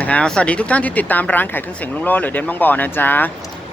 นะครับ สวัสดีทุกท่านที่ติดตามร้านขายเครื่องเสียงลุงโลหรือเดนบางบ่อนะจ๊ะ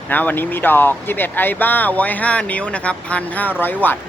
นะวันนี้มีดอก 21 ไอบ้าไว้5นิ้วนะครับ 1,500 วัตต์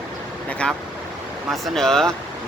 นะครับ มาเสนอ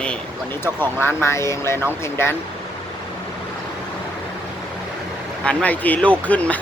นี่ วันนี้เจ้าของร้านมาเองเลยน้องเพลงแดนหันมาอีกทีลูกขึ้นมา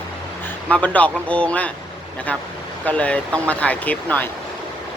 มาบนดอกลำโพงแล้วนะครับ ก็เลยต้องมาถ่ายคลิปหน่อย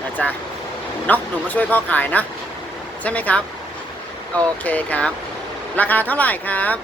นะจ๊ะเนาะหนูมาช่วยพ่อขายนะ ใช่ไหมครับ โอเคครับ ราคาเท่าไหร่ครับ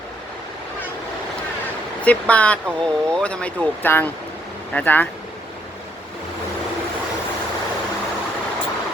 สิบบาท โอ้โหทำไมถูกจัง นะจ๊ะ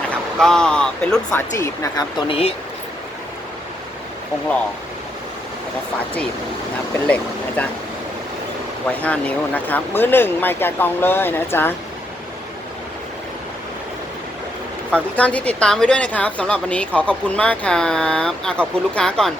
นะครับ ก็เป็นรุ่นฝาจีบนะครับ ตัวนี้องหล่อนะครับฝาจีบนะครับเป็นเหล็กนะจ๊ะ ไว้ห้านิ้วนะครับ มือหนึ่งไม่แกะกลองเลยนะจ๊ะฝากทุกท่านที่ติดตามไว้ด้วยนะครับสำหรับวันนี้ขอขอบคุณมากครับอขอบคุณลูกค้าก่อน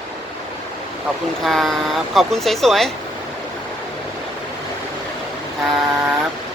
ขอบคุณครับ ขอบคุณสวยๆ ครับ